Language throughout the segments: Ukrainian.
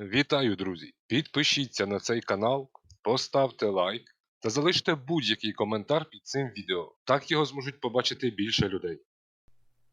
Вітаю, друзі! Підпишіться на цей канал, поставте лайк та залиште будь-який коментар під цим відео. Так його зможуть побачити більше людей.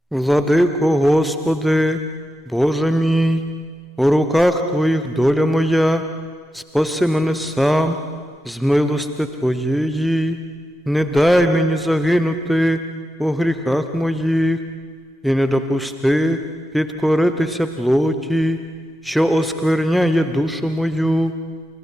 Владико Господи, Боже мій, у руках Твоїх доля моя, спаси мене сам з милости Твоєї, не дай мені загинути у гріхах моїх, і не допусти підкоритися плоті, що оскверняє душу мою,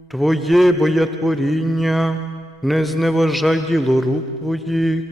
Твоє боятворіння, не зневажай діло рук Твоїх,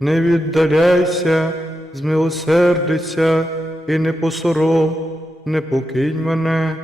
не віддаляйся, змилосердися і не посором, не покинь мене,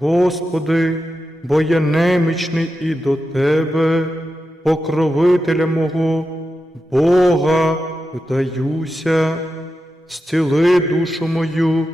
Господи, бо я немічний і до Тебе, покровителя мого, Бога, вдаюся, зціли душу мою,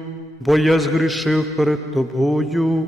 бо я згрішив перед Тобою,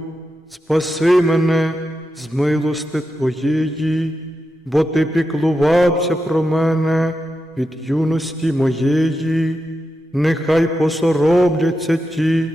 спаси мене з милости Твоєї, бо Ти піклувався про мене від юності моєї, нехай посоромляться ті,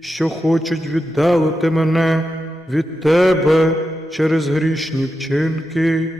що хочуть віддалити мене від Тебе через грішні вчинки,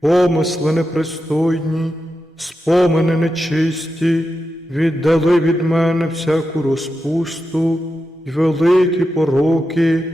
помисли непристойні, спомини нечисті, віддали від мене всяку розпусту й великі пороки,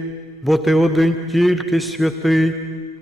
бо ти один тільки святий,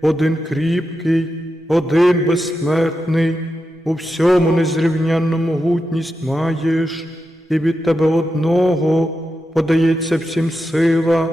один кріпкий, один безсмертний, у всьому незрівнянну могутність маєш, і від тебе одного подається всім сила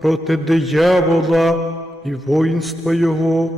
проти диявола і воїнства його,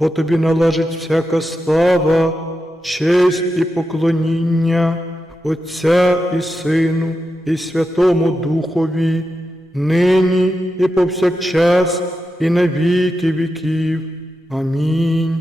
бо тобі належить всяка слава, честь і поклоніння Отця і Сину, і Святому Духові, нині і повсякчас, і на віки віків. Амінь.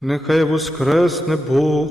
Нехай воскресне Бог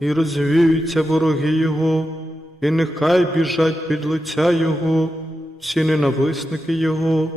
і розвіються вороги Його, і нехай біжать під лиця Його, всі ненависники Його,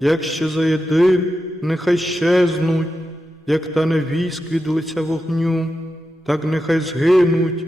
як ще заєдин, нехай щезнуть, як тане військ від лиця вогню, так нехай згинуть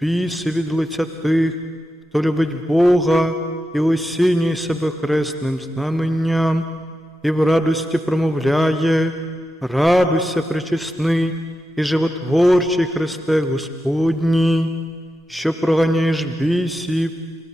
біси від лиця тих, хто любить Бога і осінює себе хресним знаменням, і в радості промовляє, радуйся, причесний і животворчий Христе Господній, що проганяєш бісів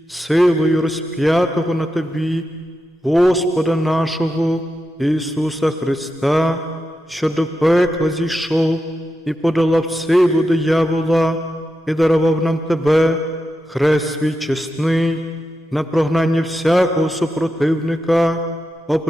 силою розп'ятого на тобі, Господа нашого Ісуса Христа, що до пекла зійшов і подолав силу диявола, і дарував нам тебе, хрест свій чесний, на прогнання всякого супротивника, о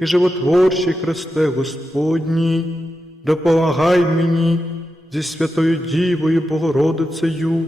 і животворчий Христе Господній, допомагай мені зі Святою Дівою Богородицею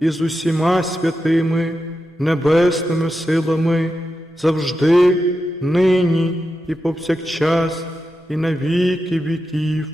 і з усіма святими небесними силами завжди, нині і повсякчас, і на віки віків.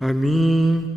Амінь.